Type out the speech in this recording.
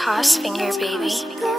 Crossfinger, baby.